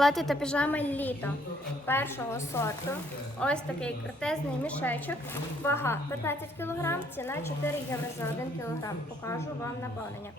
Платі та піжами літо першого сорту. Ось такий крутезний мішечок. Вага 15 кг, ціна 4 євро за 1 кг. Покажу вам наповнення.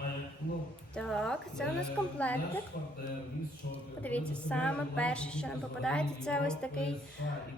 Так, це у нас комплектик. Подивіться, саме перше, що нам попадається, це ось такий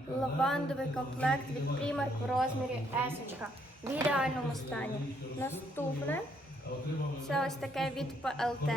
лавандовий комплект від Primark в розмірі S. В ідеальному стані. Наступне це ось таке від PLT,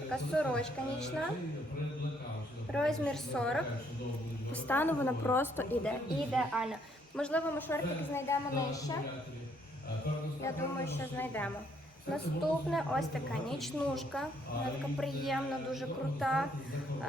така сорочка нічна. Розмір 40. По стану вона просто іде ідеально. Можливо, ми шортики знайдемо нижче. Я думаю, що знайдемо. Наступне ось така нічнушка. Вона така приємна, дуже крута.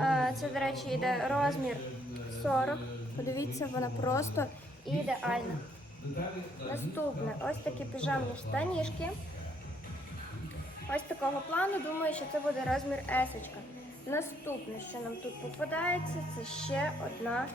Е, Це, до речі, йде розмір 40. Подивіться, вона просто ідеальна. Наступне ось такі піжамні штанішки. Ось такого плану, думаю, що це буде розмір есочка. Наступне, що нам тут попадається, це ще одна.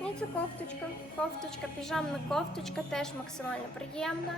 Ні, це кофточка. Кофточка, піжамна кофточка, теж максимально приємна.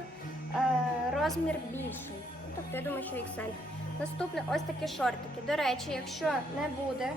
Е, розмір більший. Ну, Тобто, я думаю, що XL. Наступне ось такі шортики. До речі, якщо не буде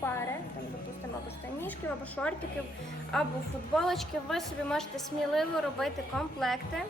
пари, там, допустимо, або штанішків, або шортиків, або футболочки, ви собі можете сміливо робити комплекти.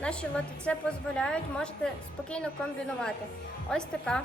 Наші лоти це дозволяють, можете спокійно комбінувати. Ось така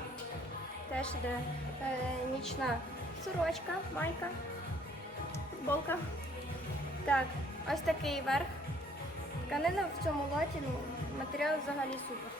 теж іде е, нічна сорочка, майка, футболка. Так, ось такий верх. Тканина в цьому лоті, ну, матеріал взагалі супер.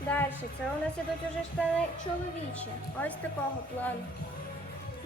Далі, це у нас ідуть уже штани чоловічі. Ось такого плану.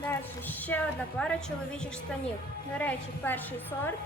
Далі ще одна пара чоловічих штанів. До речі, перший сорт.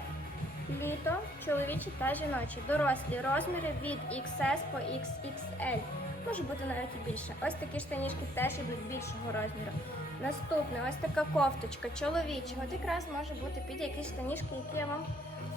Літо, чоловічі та жіночі. Дорослі розміри від XS по XXL. Може бути навіть і більше. Ось такі штанішки теж йдуть більшого розміру. Наступне, ось така кофточка чоловіча. От якраз може бути під якісь штанішки, які я вам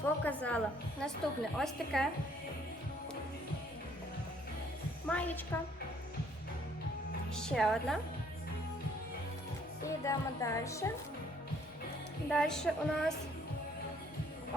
показала. Наступне, ось таке. Маєчка. Ще одна. І йдемо далі. Далі у нас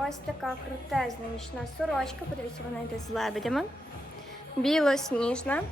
ось така крутезна нічна сорочка. Подивіться, вона йде з лебедями. Білосніжна.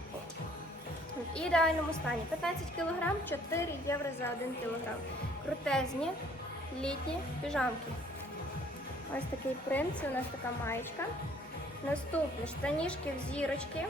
В ідеальному стані. 15 кг, 4 євро за 1 кг. Крутезні літні піжамки. Ось такий принт, це у нас така маєчка. Наступне штанішки в зірочки.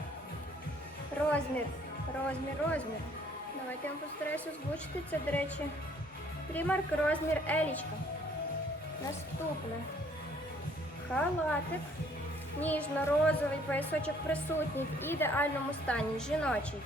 Розмір, розмір, розмір. Давайте я вам постараюся озвучити. Це, до речі, примарк розмір елічка. Наступне. Халатик. Ніжно-розовий поясочок присутній в ідеальному стані. Жіночий.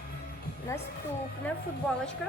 Наступне футболочка.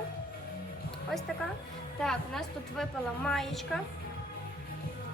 Ось така. Так, у нас тут випала маєчка.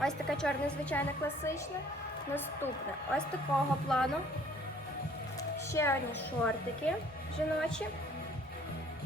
Ось така чорна, звичайна, класична. Наступне ось такого плану. Ще одні шортики жіночі.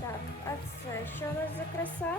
Так, а це що у нас за краса?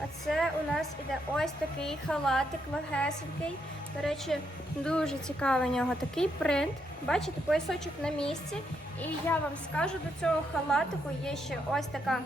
А це у нас іде ось такий халатик легесенький. До речі, дуже цікавий у нього такий принт. Бачите, поясочок на місці. І я вам скажу, до цього халатику є ще ось така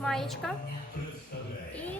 маєчка і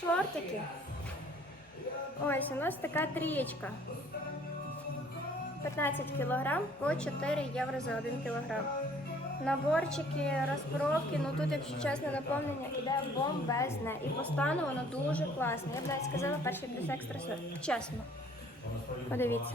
шортики. Ось у нас така трієчка. 15 кг по 4 євро за 1 кг. Наборчики, розпаровки, ну тут, якщо чесно, наповнення іде бомбезне. І по стану воно дуже класне. Я б навіть сказала перший плюс екстра. Чесно. Подивіться.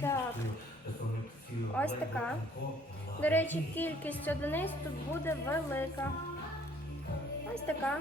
Так. Ось така. До речі, кількість одиниць тут буде велика. Ось така.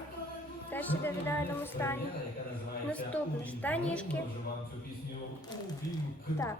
Теж іде в ідеальному стані. Наступне штанішки. Так.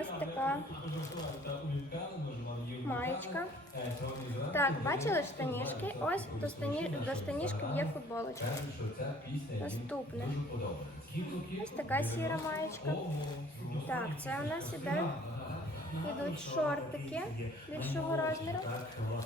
Ось така маєчка. Так, бачили штанішки? Ось до, штані... до штанішків є футболочка. Наступне. Ось така сіра маєчка. Так, це у нас іде. Ідуть шортики більшого розміру.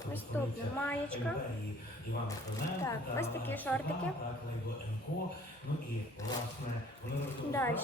Наступна маєчка. Так, ось такі шортики. Далі.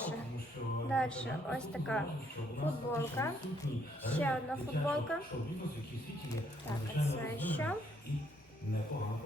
Далі ось така футболка. Ще одна футболка. Так, а це що?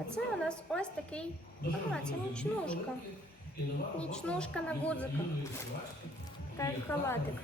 А це у нас ось такий. Ага, це нічнушка. Нічнушка на гудзиках. Та як халатик.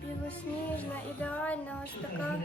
Білосніжна, ідеальна, ось така,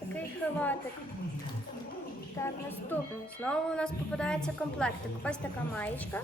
такий халатик. Так, наступний. Знову у нас попадається комплектик. Ось така маєчка.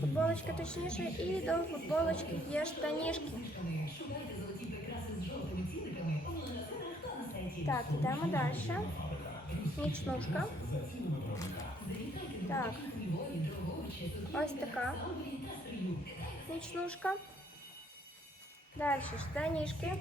Футболочка точніше, і до футболочки є штанішки. Так, йдемо далі. Нічнушка. Так. Ось така. Нічнушка. Далі штанішки.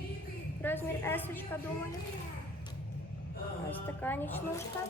Розмір есочка, думаю. Ось така нічнушка.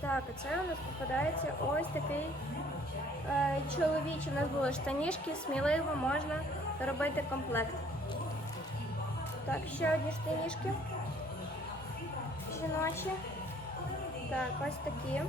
Так, це у нас попадається ось такий е, чоловічий. У нас були штанішки, сміливо можна робити комплект. Так, ще одні штанішки. Жіночі. Так, ось такі.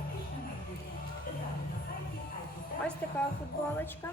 Ось така футболочка.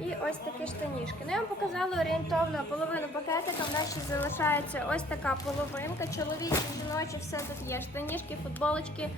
І ось такі штанішки. Ну, я вам показала орієнтовно половину пакетика. В нас ще залишається ось така половинка. Чоловічі, жіночі, все тут є. Штанішки, футболочки,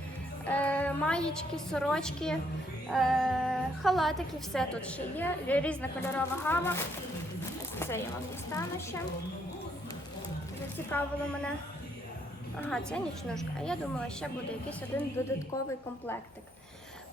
е, маєчки, сорочки, е, халатики, все тут ще є. Різна кольорова гама. Ось це я вам дістану ще. Зацікавило мене. Ага, це нічнушка. А я думала, ще буде якийсь один додатковий комплектик.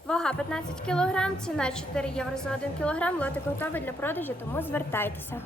Вага 15 кг, ціна 4 євро за 1 кг. Лотик готовий для продажу, тому звертайтеся.